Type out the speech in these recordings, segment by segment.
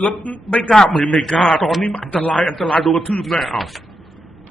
แล้วไม่กล้าไม่ไม่กล้า ตอนนี้อันตรายอันตรายโดนกระทืบแน่อ้าว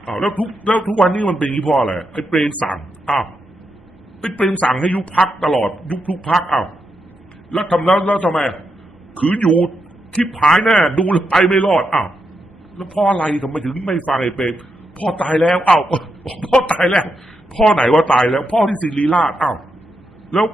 อ้าวแล้วทุกแล้วทุกวันนี้มันเป็นอย่างนี้พราะอะไรไอ้เปรมสั่งอ้าวไอ้เปรมสั่งให้ยุบพักตลอด ยุบทุกพักอ้าวแล้วทำแล้วแล้วทำไมขืนอยู่ที่ผายแน่ดูแลไปไม่รอดอ้าวแล้วพ่ออะไรทำไมถึงไม่ฟังไอ้เปรมพ่อตายแล้วอ้าวพ่อตายแล้ว พ่อไหนว่าตายแล้ว พ่อที่ศิริราชอ้าวแล้ว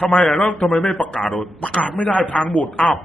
ทำไมอะแล้วทำไมไม่ประกาศประกาศไม่ได้พังหมดอ้าว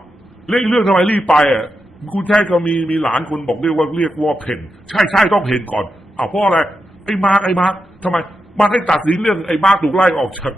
เรื่องเรื่องทำไมรีบไปอะคุณแช่ก็มีมีหลานคนบอกเรียกว่าเรียกว่าเพนใช่ใช่ต้องเห็นก่อนอ้าวเพราะอะไรไอ้มาร์กไอ้มาร์กทำไมมาร์กให้ตัดสินเรื่องไอ้มาร์กถูกไล่ออกจาก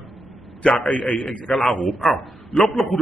จากไอ้ไอ้ไอ้กลาโหมอ้าวแล้วแล้วคุณ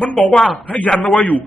มันบอกว่าให้ยันเอาไว้อยู่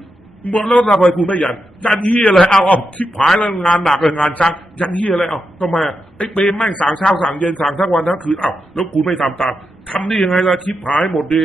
หมดแล้วทำไมคุณไม่ยันยันเฮียอะไรเอาเอาทิพหายแล้วงานหนักเลยงานช้างยันเฮียอะไรเอาทำไมไอ้เปรมแม่งสั่งเช้าสั่งเย็นสั่งทั้งวันทั้งคืนเอาแล้วคุณไม่ทำตามทำได้ยังไงล่ะทิพหายหมดเด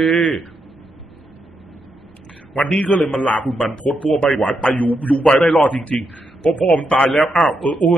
วันนี้ก็เลยมันลาคุณบรรพตพวกใบไหวไปอยู่อยู่ไปไม่รอดจริงๆเพราะพ่อมันตายแล้วอ้าวเออโอ้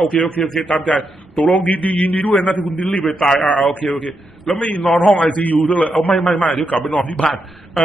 โอเคโอเคโอเคตามใจตกลงดีดียินดีด้วยนะที่คุณดิลลี่ไปตายอ่าโอเคโอเค แล้วไม่นอนห้องไอซียูเลยเอาไม่ไม่ไม่เดี๋ยวกลับไปนอนที่บ้านเอ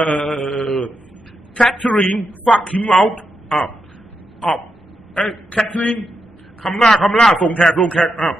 อแคทเธอรีน fuck him out อ้าวอ้าวเอ้แคทเธอรีนคำล่าคำล่าส่งแขกส่งแขกอ้าว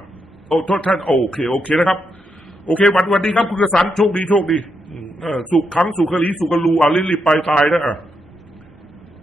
โอ้โทษท่านโอเคโอเคนะครับ โอเควันวันดีครับคุณกระสันโชคดีโชคดี เออสุขขังสุขลีสุขลูอารีบๆไปตายนะอะ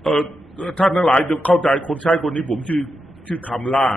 เออท่านทั้งหลายเดี๋ยวเข้าใจคนใช้คนนี้ผมชื่อ ชื่อคำล่า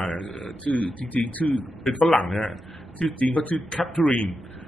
ชื่อจริง ๆ ชื่อเป็นฝรั่งนะฮะชื่อจริงเขาชื่อแคทเธอรีน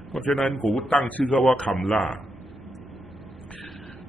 เพราะฉะนั้นผมตั้งชื่อเขาว่าคำล่า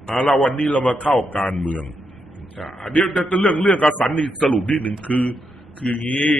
เอาละวันนี้เรามาเข้าการเมืองอ่าเดี๋ยวเรื่องเรื่องกษันนี่สรุปนิดหนึ่งคือ คืออย่างนี้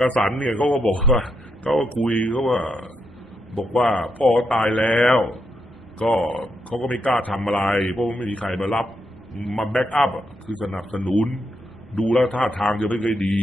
กษันเนี่ยเขาก็บอกว่าเขาก็คุยเขาว่า บอกว่าพ่อตายแล้ว ก็เขาก็ไม่กล้าทำอะไร เพราะไม่มีใครมารับมาแบ็กอัพคือสนับสนุน ดูแล้วท่าทางจะไม่ค่อยดี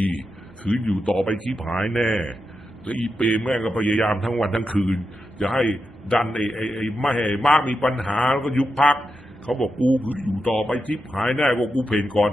คืออยู่ต่อไปที่ผายแน่แล้วอีเปรมแม่งก็พยายามทั้งวันทั้งคืน จะให้ดันไอ้ไอ้ไอ้ไม่ให้มากมีปัญหาแล้วก็ยุบพักเขาบอกกูคืออยู่ต่อไปทิพหายแน่ว่ากูเพนก่อน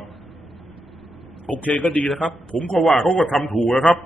โอเคก็ดีนะครับ ผมก็ว่าเขาก็ทำถูกนะครับ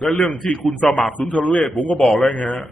และเรื่องที่คุณสมัครสุนทรเวชผมก็บอกแล้วไงฮะ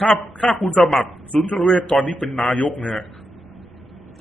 ถ้าถ้าคุณสมัครสุนทรเวชตอนนี้เป็นนายกนะฮะ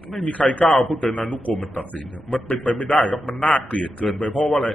ไม่มีใครกล้าเอาผู้เป็นอนุกรมมันตัดสินมันเป็นไปไม่ได้ครับ มันน่าเกลียดเกินไปเพราะว่าอะไร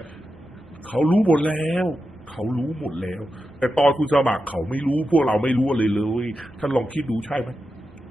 เขารู้หมดแล้ว เขารู้หมดแล้ว แต่ตอนคุณสมัครเขาไม่รู้พวกเราไม่รู้อะไรเลยท่านลองคิดดูใช่ไหม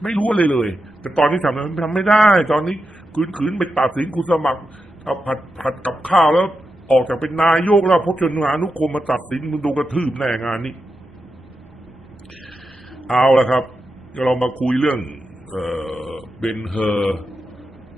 ไม่รู้อะไรเลย แต่ตอนนี้ทำทำไม่ได้ ตอนนี้ขืนขืนไปตัดสินคุณสมัครเอาผัดผัดกับข้าวแล้ว ออกจากเป็นนายกแล้วพจนานุกรมมาตัดสินมึงดูกระทืบแน่งานนี้ เอาละครับเดี๋ยวเรามาคุยเรื่อง เออเบนเฮอร์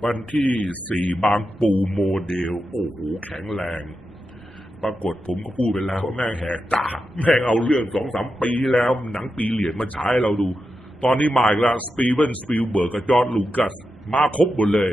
วันที่สี่บางปูโมเดล โอ้โหแข็งแรง ปรากฏผมก็พูดไปแล้วว่าแม่งแหกตา แม่งเอาเรื่องสองสามปีแล้ว หนัง period มาฉายให้เราดู ตอนนี้มาอีกแล้วสตีเวนสปิลเบิร์กกับจอร์จลูคัส มาครบหมดเลย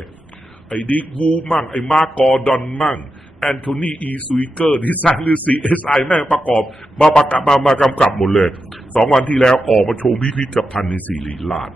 ไอ้ดิกวูมั่งไอ้มาร์กอร์ดอนมั่ง แอนโทนีอีซูเกอร์ที่สร้างหรือ CSI แม่งประกอบ มาประกับมามากำกับหมดเลย สองวันที่แล้วออกมาโชว์พิพิธภัณฑ์ในสิริราช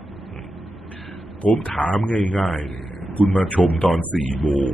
ผมถามง่ายๆเลยคุณมาชมตอนสี่โมง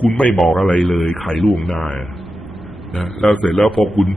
คุณไม่บอกอะไรเลยใครล่วงหน้านะแล้วเสร็จแล้วพอคุณ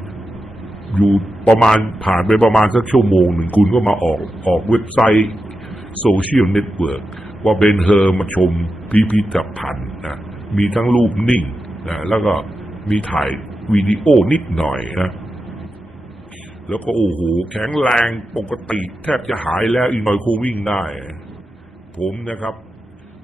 อยู่ประมาณผ่านไปประมาณสักชั่วโมงหนึ่งคุณก็มาออกออกเว็บไซต์โซเชียลเน็ตเวิร์กว่าเบนเฮอร์มาชมพิพิธภัณฑ์นะมีทั้งรูปนิ่ง นะแล้วก็มีถ่ายวิดีโอนิดหน่อยนะแล้วก็โอ้โหแข็งแรงปกติแทบจะหายแล้วอีกหน่อยคงวิ่งได้ ผมนะครับ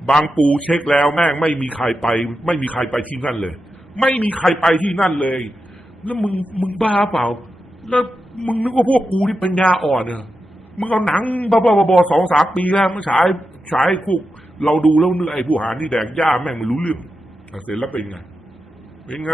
บางปูเช็คแล้วแม่งไม่มีใครไป ไม่มีใครไปที่นั่นเลย ไม่มีใครไปที่นั่นเลย แล้วมึงมึงบ้าเปล่า แล้วมึงนึกว่าพวกกูที่ปัญญาอ่อนเหรอมึงเอาหนังบ้าๆบอสองสามปีแล้วมาฉายฉายพวกเราดูแล้วเนื้อไอ้ผู้หารที่แดกย่าแม่งไม่รู้เรื่องอะเสร็จแล้วเป็นไง เป็นไง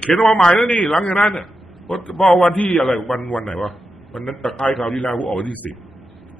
เขียนออกมาใหม่แล้วนี่ หลังจากนั้นเนี่ยว่าบอกวันที่อะไรวันวันไหนวะวันนั้นตะไคร้ข่าวที่แล้วว่าออกวันที่สิบ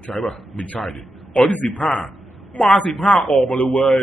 ใช่ปะไม่ใช่ดิออกที่สิบห้ามาสิบห้าออกมาเลยเว้ย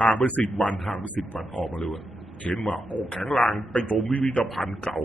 ห่างไปสิบวันห่างไปสิบวันออกมาเลยเว้ยเขียนมาโอ้แข็งแรงไปชมพิพิธภัณฑ์เก่า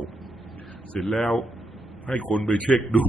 เสร็จแล้วให้คนไปเช็คดู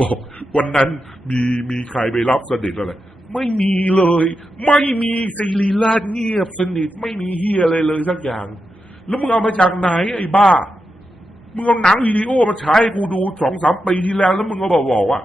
บอก วันนั้นมีมีใครไปรับเสด็จอะไรไม่มีเลย ไม่มีศิริราชเงียบสนิทไม่มีเฮียอะไรเลยสักอย่าง แล้วมึงเอามาจากไหน ไอ้บ้า มึงเอาหนังวิดีโอมาฉายให้กูดูสองสามปีที่แล้ว แล้วมึงก็บอกบอกว่า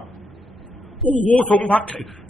โอ้โหทรงพัก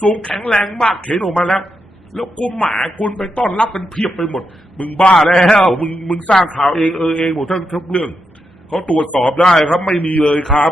ทรงแข็งแรงมากเข็นออกมาแล้ว แล้วกูหมาคุณไปต้อนรับกันเพียบไปหมด มึงบ้าแล้ว มึงมึงสร้างข่าวเองเออเองหมดทั้งทุกเรื่องเขาตรวจสอบได้ครับ ไม่มีเลยครับ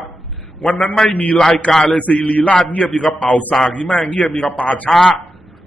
วันนั้นไม่มีรายการเลยซีรีราชเงียบมีกระเป๋าสากนี่แม่งเงียบมีกระป่าช้า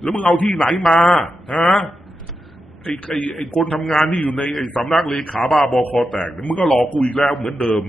แล้วมึงเอาที่ไหนมาฮะ ไอ้ไอ้ไอ้คนทำงานที่อยู่ในไอ้สำนักเลขาบ้าบอคอแตกมึงก็หลอกกูอีกแล้วเหมือนเดิม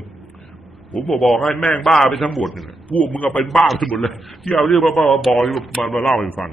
ผมบอกบอกให้แม่งบ้าไปทั้งหมดเนี่ยพวกมึงก็เป็นบ้าไปหมดเลย ที่เอาเรื่องบ้าบอมามาเล่าให้ฟัง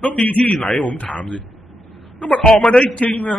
แล้วมีที่ไหนผมถามสิแล้วมันออกมาได้จริงนะ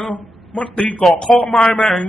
มันตีเกาะข้อไม้แม่ง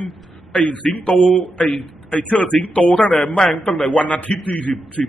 ไอ้สิงโต ไอ้ไอ้เชิดสิงโตตั้งแต่แม่งตั้งแต่วันอาทิตย์ที่สิบสิบ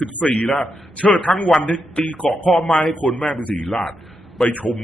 สิบสี่แล้วเชิดทั้งวันที่ตีเกาะข้อไม้ให้คนแม่งไปสี่ลาด ไปชม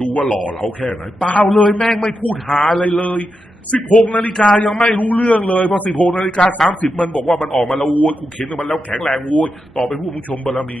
ดูว่าหล่อเหลาแค่ไหนเปล่าเลยแม่งไม่พูดหาอะไรเลยสิบหกนาฬิกายังไม่รู้เรื่องเลยพอสิบหกนาฬิกาสามสิบมันบอกว่ามันออกมาแล้วโว้ยกูเข็นออกมาแล้วแข็งแรงโว้ยต่อไปพูดมึงชมบารมี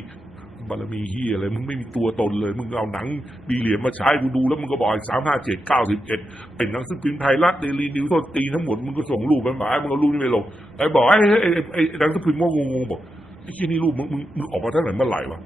บารมีเฮียอะไรมึงไม่มีตัวตนเลย มึงเอาหนังบีเหรียญมาใช้กูดูแล้วมึงก็บอกสามห้าเจ็ดเก้าสิบเอ็ดเป็นหนังสือพิมพ์ไทยรัฐเดลีนิวส์ต้นตีทั้งหมดมึงก็ส่งรูปไปหมายมึงเอารูปนี้ไปลงไอ้บอกไอ้ไอ้ไอ้หนังสือพิมพ์ว่างงๆบอกไอ้เฮียนี่รูปมึงมึงมึงออกมาตั้งแต่เมื่อไหร่วะ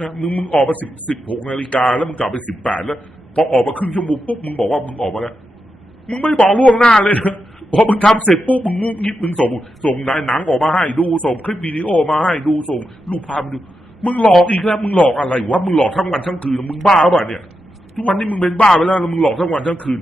นะมึงมึงออกมาสิบสิบหกนาฬิกาแล้วมึงกลับไปสิบแปดแล้ว พอออกมาครึ่งชั่วโมงปุ๊บมึงบอกว่ามึงออกมาแล้วมึงไม่บอกล่วงหน้าเลยนะพอมึงทำเสร็จปุ๊บมึงงุบงิบมึงส่งส่งหนังออกมาให้ดูส่งคลิปวิดีโอมาให้ดูส่งรูปภาพมาดู มึงหลอกอีกแล้วมึงหลอกอะไรวะมึงหลอกทั้งวันทั้งคืนมึงบ้าป่ะเนี่ย ทุกวันนี้มึงเป็นบ้าไปแล้วแล้วมึงหลอกทั้งวันทั้งคืน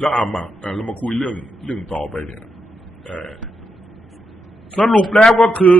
แล้วอะมาอะเรามาคุยเรื่องเรื่องต่อไปเนี่ยสรุปแล้วก็คือ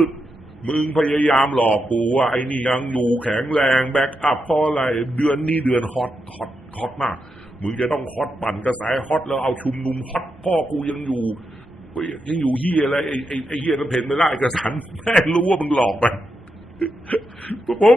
มึงพยายามหลอกกูว่าไอ้นี่ยังอยู่แข็งแรงแบ็กอัพเพราะอะไรเดือนนี้เดือนฮอตฮอตฮอตมาก มึงจะต้องฮอตปั่นกระแสฮอตแล้วเอาชุมนุมฮอตพ่อกูยังอยู่ยังอยู่เฮียอะไรไอ้ไอ้ไอ้เฮียก็เพนไม่ได้เอกสารแม่รู้ว่ามึงหลอกมันผม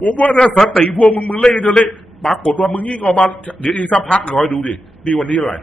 ผมว่าถ้าสติพวกมึงมึงเล่นจะเล่ปรากฏว่ามึงยิ่งออกมาเดี๋ยวอีกสักพักคอยดูดินี่วันนี้อะไร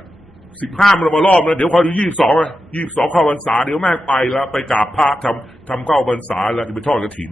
สิบห้ามันมารอบนะ เดี๋ยวคอยดูยี่สิบสองยี่สิบสองเข้าพรรษา เดี๋ยวแม่งไปแล้ว ไปกราบพระทำทำเข้าพรรษาแล้วจะไปทอดกระถิน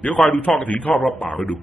เดี๋ยวคอยดูทอดกระถินทอดพระป่าไปดู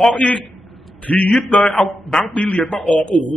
ออกอีกทียิบเลยเอาหนังปีเหรียญมาออกโอ้โห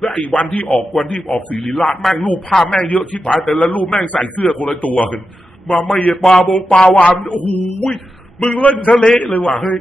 แล้วไอ้วันที่ออกวันที่ออกสีลีลาดแม่งรูปภาพแม่งเยอะชิบหายแต่ละรูปแม่งใส่เสื้อคนละตัวกันมาไม่ปลาโบปลาวานโอ้โหมึงเล่นทะเลเลยว่ะเฮ้ย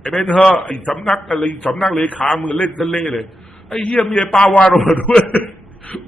ไอ้เบนเธอไอ้สำนักอะไรสำนักเลขามึงเล่นทะเลเลย ไอ้เฮียมีไอ้ปาวานออกมาด้วย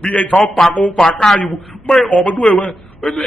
มีไอ้ท้องปากโอปากก้าอยู่ ไม่ออกมาด้วยเว้ย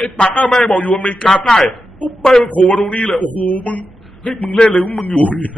ไอ้ปากก้าแม่งบอกอยู่อเมริกาใต้ปุ๊บไปโผล่มาตรงนี้เลยโอ้โหมึงเฮ้ยมึงเล่นเลยมึงอยู่เนี่ย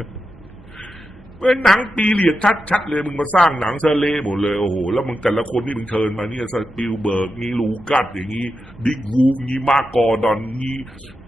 เป็นหนังปีเหลียดชัดๆเลยมึงมาสร้างหนังเซเลหมดเลยโอ้โหแล้วมึงแต่ละคนที่มึงเชิญมาเนี่ยสปิลเบิร์กนี่ลูกัสอย่างงี้ดิกวูฟงี้มากกอดอนงี้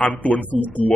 อันตวนฟูกัว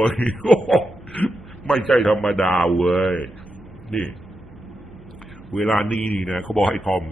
ไม่ใช่ธรรมดาเว้ยนี่ เวลานี้นี่นะเขาบอกให้ทอม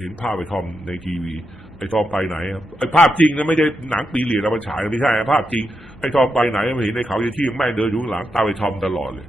เห็นภาพไอ้ทอมในทีวี ไอ้ทอมไปไหนอะไอ้ภาพจริงนะไม่ใช่หนังปีเหลียดเอามาฉายไม่ใช่ภาพจริงไอ้ทอมไปไหนไม่เห็นในเขาที่แม่เดินอยู่หลังตามไอ้ทอมตลอดเลย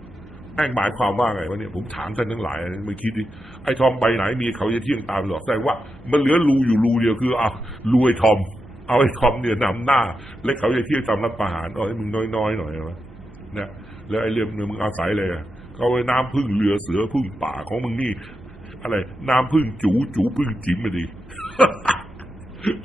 แม่งหมายความว่าไงวะเนี่ยผมถามท่านทั้งหลายไม่คิดดิไอ้ทอมไปไหนมีเขาจะเที่ยงตามหรอกแสดงว่า มันเหลือรูอยู่รูเดียวคือเอารูไอ้ทอม เอาไอ้ทอมเนี่ยนำหน้า และเขาจะเที่ยงตามรับประหารเอาให้มึงน้อยๆหน่อยวะเนี่ยแล้วไอ้เรื่องมึงอาศัยเลย เขาไอ้น้ำพึ่งเรือเสือพึ่งป่าของมึงนี่ อะไร น้ำพึ่งจูจูพึ่งจิ๋มมาดี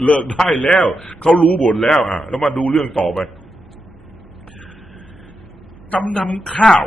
เลิกได้แล้ว เขารู้หมดแล้ว อะ แล้วมาดูเรื่องต่อไปจำนำข้าว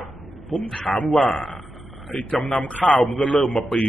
ผมถามว่าไอ้จำนำข้าวมันก็เริ่มมาปี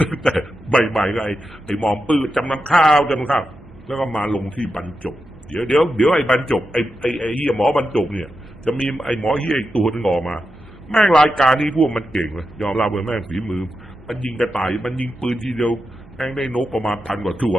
ตั้งแต่ใบๆไอ้ไอ้หมอมปื้อจำนำข้าวจำนำข้าวแล้วก็มาลงที่บรรจบ เดี๋ยวเดี๋ยวเดี๋ยวไอ้บรรจบไอ้ไอ้ไอ้เฮียหมอบรรจบเนี่ย จะมีไอ้หมอเฮียอีกตัวหนึงออกมา แม่งรายการนี้พวกมันเก่งเลยยอมรับเลยแม่งฝีมือ มันยิงกระต่าย มันยิงปืนทีเดียวแม่งได้นกประมาณพันกว่าตัว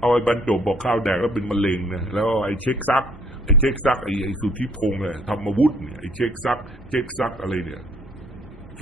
เอาไอ้บรรจบบอกข้าวแดกแล้วเป็นมะเร็งนะแล้วไอ้เช็คซักไอ้เช็คซักไอ้ไอ้สุทธิพงษ์เนี่ยธรรมวุฒิเนี่ยไอ้เช็คซัก เช็คซักอะไรเนี่ย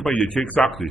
ไม่ใช่เช็คซักสิ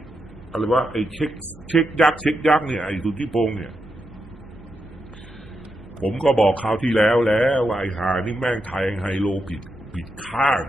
อะไรว่าไอ้เช็คเช็คยักษ์เช็คยักษ์เนี่ยไอ้สุทธิพงษ์เนี่ยผมก็บอกคราวที่แล้วแล้วว่าไอ้หานี่แม่งแทงไฮโลผิดผิดข้าง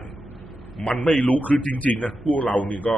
มันไม่รู้คือจริง ๆ นะพวกเรานี่ก็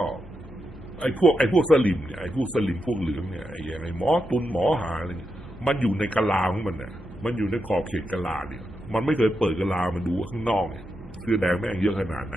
ไอ้พวกไอ้พวกสลิมเนี่ยไอ้พวกสลิมพวกเหลืองเนี่ยไอ้ยังไงหมอตุนหมอหาอะไรเนี่ยมันอยู่ในกะลาของมันเนี่ยมันอยู่ในขอบเขตกะลาเนี่ย มันไม่เคยเปิดกะลามันดูข้างนอกเนี่ยเสื้อแดงแม่งเยอะขนาดไหน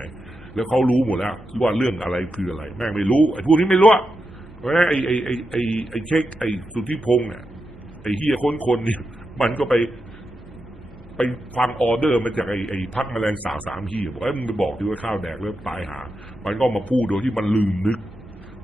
แล้วเขารู้หมดแล้วว่าเรื่องอะไรคืออะไร แม่งไม่รู้ไอ้พวกนี้ไม่รู้อะเพราะนั้นไอ้ไอ้ไอ้ไอ้ไอ้เช็คไอ้สุทธิพงษ์เนี่ยไอ้เฮียคนคนเนี่ยมันก็ไป ไปฟังออเดอร์มาจากไอ้ไอ้พักแมลงสาบสามที่บอกไอ้มึงไปบอกดิว่าข้าวแดกเริ่มตายหา มันก็มาพูดโดยที่มันลืมนึก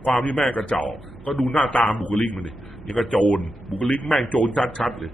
ความที่แม่งกระจอกก็ดูหน้าตาบุคลิกมันดินี่กระโจรบุคลิกแม่งโจรชัดๆเลย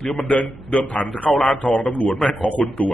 เรียกมันเดินเดินผ่านเข้าร้านทองตำรวจแม่งขอค้นตัว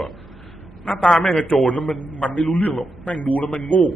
หน้าตาแม่งกระโจรแล้วมันมันไม่รู้เรื่องหรอกแม่งดูแล้วมันโง่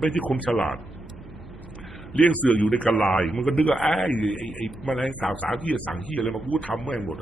ไม่ใช่คนฉลาดเลี้ยงเสืออยู่ในกระลาย มันก็นึกว่าไอ้ไอ้ไอ้แมลงสาบสาวที่จะสั่งที่อะไรมากูทำแม่งหมด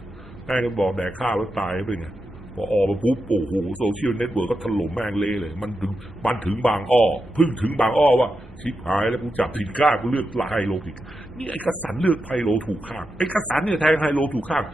แม่งก็บอกแดกข้าวแล้วตายเป็นไงพอออกมาปุ๊บโอ้โหโซเชียลเน็ตเวิร์กก็ถล่มแม่งเละเลย มันถึงมันถึงบางอ้อพึ่งถึงบางอ้อว่าชิบหายแล้วกูจับผิดกล้ากูเลือกไฮโลผิดนี่ไอ้กษันเลือกไฮโลถูกข้างไอ้กษันเนี่ยแทงไฮโลถูกข้าง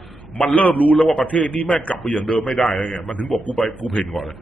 มันเริ่มรู้แล้วว่าประเทศนี้แม่งกลับไปอย่างเดิมไม่ได้แล้วไงมันถึงบอกกูไปกูเพนก่อนเลย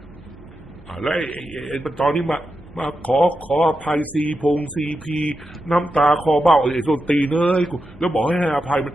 อ่าแล้วไอ้ไอ้ไอ้ไอ้ตอนนี้มามาขอขออภัยซีพงซีพี น้ำตาคอเบ้าไอ้โซนตีเอ้ยกูแล้วบอกให้ให้อภัยมัน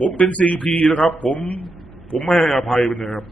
ผมเป็นซีพีนะครับ ผมผมไม่ให้อภัยมันนะครับ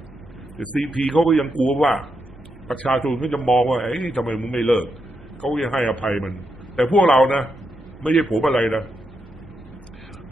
แต่ซีพีเขาก็ยังกลัวว่าประชาชนก็จะมองว่าไอ้ยทำไมมึงไม่เลิกเขาก็ยังให้อภัยมัน แต่พวกเรานะไม่ใช่ผมอะไรนะ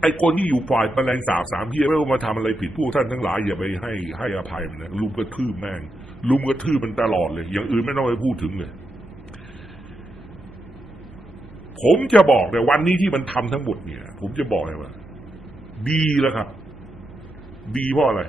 ไอ้คนที่อยู่ฝ่ายแมลงสาบสามเฮียไม่ว่ามาทำอะไรผิดผู้ท่านทั้งหลายอย่าไปให้ให้อภัยมันนะลุมกระทืบแม่งลุมกระทืบมันตลอดเลย อย่างอื่นไม่ต้องไปพูดถึงเลย ผมจะบอกเลยวันนี้ที่มันทำทั้งหมดเนี่ย ผมจะบอกเลยว่า ดีแล้วครับ ดีเพราะอะไร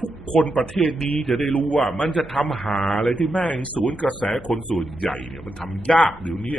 ทุกคนประเทศนี้จะได้รู้ว่า มันจะทำหาอะไรที่แม่งสวนกระแสคนส่วนใหญ่เนี่ย มันทำยากเดี๋ยวนี้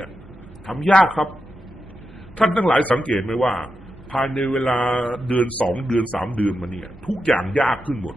ทำยากครับ ท่านทั้งหลายสังเกตไหมว่า ภายในเวลาเดือนสองเดือนสามเดือนมาเนี่ย ทุกอย่างยากขึ้นหมด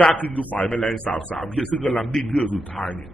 ยากขึ้นคือฝ่ายแมลงสาบสามที่ซึ่งกำลังดิ้นเพื่อสุดท้ายเนี่ย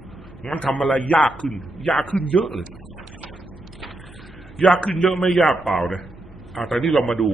มันทำอะไรยากขึ้น ยากขึ้นเยอะเลย ยากขึ้นเยอะไม่ยากเปล่านะ อ่าแต่นี่เรามาดู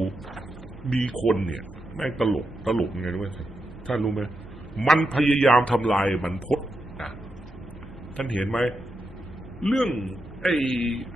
มีคนเนี่ยแม่งตลกตลกยังไงรู้ไหมท่านรู้ไหมมันพยายามทำลายมันพดนะท่านเห็นไหมเรื่อง ไอ้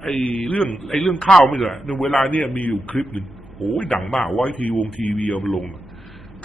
ไอ้เรื่อง ไอ้เรื่องข้าวไม่ใช่เหรอในเวลาเนี่ยมีอยู่คลิปหนึ่งโอ้ยดังมากไว้ทีวงทีวีเอามาลง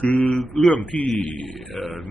คือเรื่องที่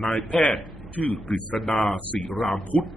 นายแพทย์ชื่อกฤษดาศิรามพุทธ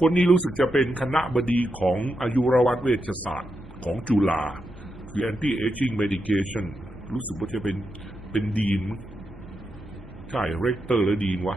คนนี้รู้สึกจะเป็นคณะบดีของอายุรวัตเวชศาสตร์ของจุฬา คือ anti aging medication รู้สึกว่าจะเป็นเป็นดีนใช่เรกเตอร์หรือดีนวะ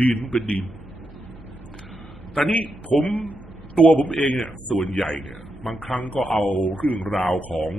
ดีนเป็นดีนแต่นี่ผมตัวผมเองเนี่ย ส่วนใหญ่เนี่ย บางครั้งก็เอาเรื่องราวของ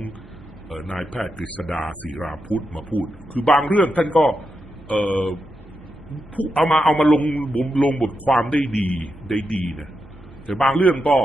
ออนายแพทย์กฤษดาศิราพุทธมาพูด คือบางเรื่องท่านก็เออเอามาเอามาลงลงบทความได้ดีได้ดีนะแต่บางเรื่องก็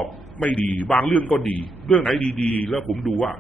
ไม่ดี บางเรื่องก็ดี เรื่องไหนดีๆ แล้วผมดูว่า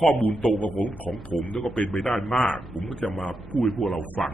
ข้อมูลตรงกับผมของผมแล้วก็เป็นไปได้มาก ผมก็จะมาพูดให้พวกเราฟัง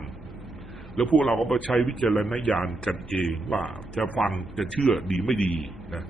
แล้วพวกเราก็ไปใช้วิจารณญาณกันเองว่าจะฟังจะเชื่อดีไม่ดีนะ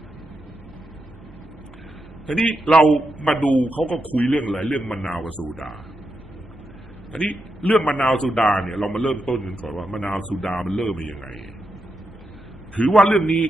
ทีนี้เรามาดูเขาก็คุยเรื่องอะไรเรื่องมะนาวกับโซดาอันนี้เรื่องมะนาวสุดาเนี่ยเรามาเริ่มต้นกันก่อนว่ามะนาวสุดามันเริ่มมายังไง ถือว่าเรื่องนี้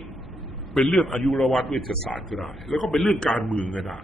เป็นเรื่องอายุรวัตเวชศาสตร์ก็ได้ แล้วก็เป็นเรื่องการเมืองก็ได้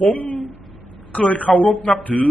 ผมเคยเคารพนับถือ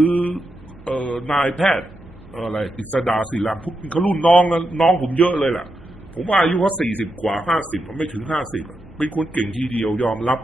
เอนายแพทย์อะไรกฤษดาศิลาพุทธเขารุ่นน้องนะน้องผมเยอะเลยแหละผมว่าอายุเขาสี่สิบกว่าห้าสิบไม่ถึงห้าสิบเป็นคนเก่งทีเดียวยอมรับ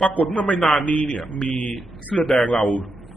ปรากฏเมื่อไม่นานนี้เนี่ย มีเสื้อแดงเรา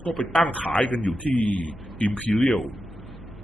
ก็ไปตั้งขายกันอยู่ที่ Imperial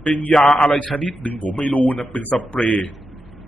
เป็นยาอะไรชนิดหนึ่งผมไม่รู้นะ เป็นสเปรย์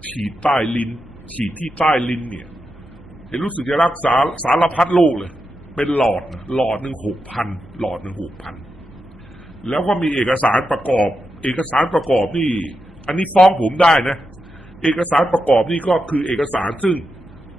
ฉีดใต้ลิ้น ฉีดที่ใต้ลิ้นเนี่ยเห็นรู้สึกจะรักษาสารพัดโรคเลย เป็นหลอดหลอดหนึ่งหกพันหลอดหนึ่งหกพันแล้วก็มีเอกสารประกอบ เอกสารประกอบนี่ อันนี้ฟ้องผมได้นะ เอกสารประกอบนี่ก็คือเอกสารซึ่ง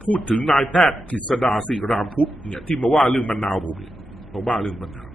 พูดถึงนายแพทย์กฤษดาศิรามพุทธเนี่ยที่มาว่าเรื่องมะนาวผมเนี่ยมาว่าเรื่องมะนาว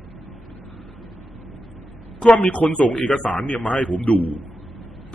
ก็มีคนส่งเอกสารเนี่ยมาให้ผมดู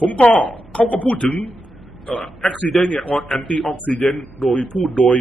ผมก็เขาก็พูดถึง เอ่อ accident เนี่ย on anti oxidant โดยพูดโดย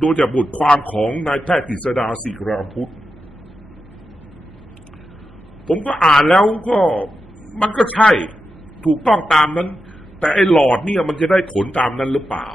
โดยจากบทความของนายแพทย์กฤษดาศิรามพุทธผมก็อ่านแล้วก็มันก็ใช่ถูกต้องตามนั้น แต่ไอ้หลอดเนี่ยมันจะได้ผลตามนั้นหรือเปล่า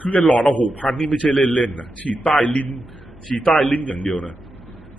คือไอ้หลอดละหกพันนี่ไม่ใช่เล่นๆนะฉีดใต้ลิ้น ฉีดใต้ลิ้นอย่างเดียวนะ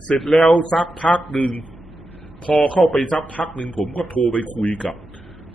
เสร็จแล้วสักพักหนึ่งพอเข้าไปสักพักหนึ่งผมก็โทรไปคุยกับ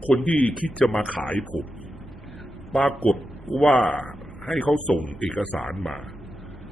คนที่คิดจะมาขายผม ปรากฏว่าให้เขาส่งเอกสารมา